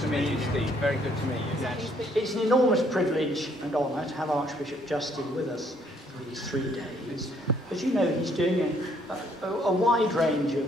to meet you, Steve. Very good to meet you. It's an enormous privilege and honour to have Archbishop Justin with us for these three days. As you know, he's doing a, a, a wide range of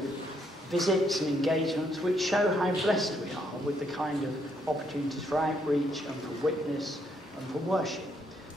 visits and engagements which show how blessed we are with the kind of opportunities for outreach and for witness and for worship.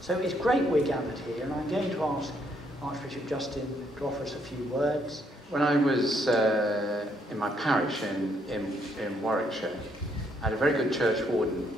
So it's great we're gathered here, and I'm going to ask Archbishop Justin to offer us a few words. When I was uh, in my parish in, in, in Warwickshire, I had a very good church warden.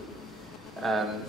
Um,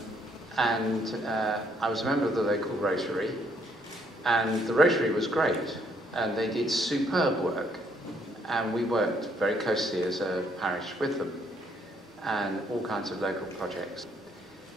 and uh, I was a member of the local Rotary, and the Rotary was great, and they did superb work. And we worked very closely as a parish with them, and all kinds of local projects.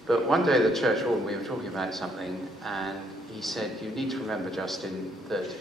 But one day, the church warden, we were talking about something, and he said, You need to remember, Justin, that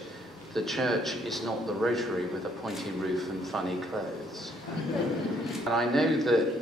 the church is not the Rotary with a pointy roof and funny clothes. and I know that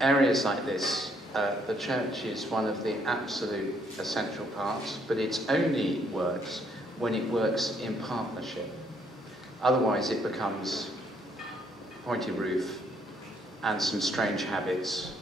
areas like this, uh, the church is one of the absolute essential parts, but it only works when it works in partnership. Otherwise, it becomes pointy roof and some strange habits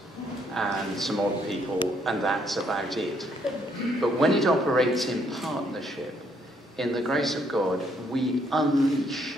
and some odd people, and that's about it. But when it operates in partnership, in the grace of God, we unleash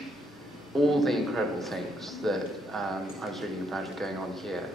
all the incredible things that um, I was reading about are going on here.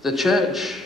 The church,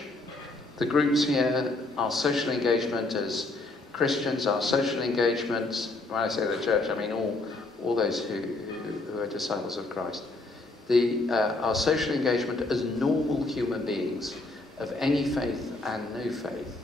the groups here, our social engagement as Christians, our social engagement, when I say the church, I mean all, all those who, who, who are disciples of Christ. The, uh, our social engagement as normal human beings of any faith and no faith,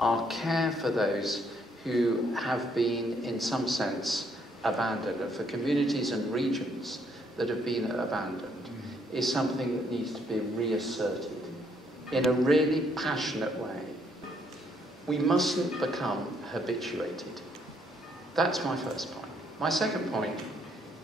our care for those who have been, in some sense, abandoned, and for communities and regions that have been abandoned, mm. is something that needs to be reasserted in a really passionate way. We mustn't become habituated. That's my first point. My second point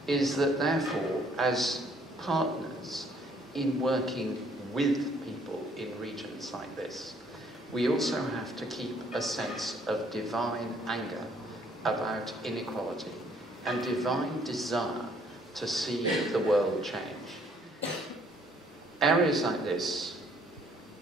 is that, therefore, as partners in working with people in regions like this, we also have to keep a sense of divine anger about inequality and divine desire to see the world change. Areas like this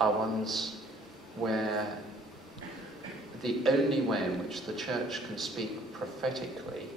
are ones where the only way in which the church can speak prophetically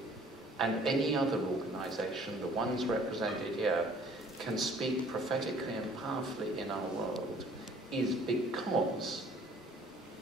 and any other organisation, the ones represented here, can speak prophetically and powerfully in our world is because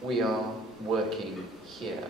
we are working here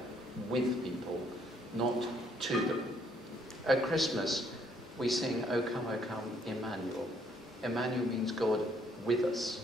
with people, not to them. At Christmas, we sing, O come, O come, Emmanuel. Emmanuel means God with us.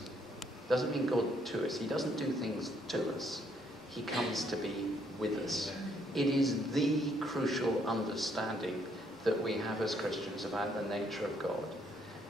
Doesn't mean God to us. He doesn't do things to us. He comes to be with us. It is the crucial understanding that we have as Christians about the nature of God.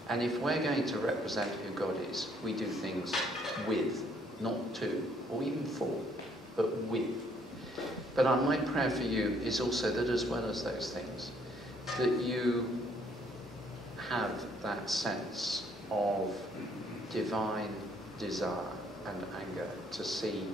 And if we're going to represent who God is, we do things with, not to, or even for, but with. But my prayer for you is also that as well as those things, that you have that sense of divine desire and anger to see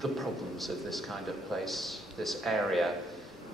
the problems of this kind of place, this area,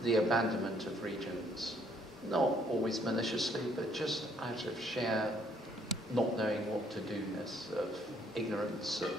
the abandonment of regions, not always maliciously, but just out of sheer not knowing what to do-ness, of ignorance, of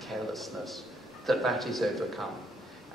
carelessness, that that is overcome.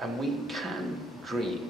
And we can dream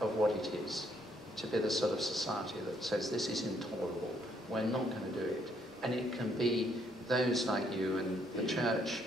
of what it is to be the sort of society that says this is intolerable, we're not going to do it. And it can be those like you and the church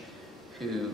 who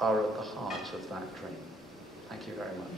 are at the heart of that dream. Thank you very much.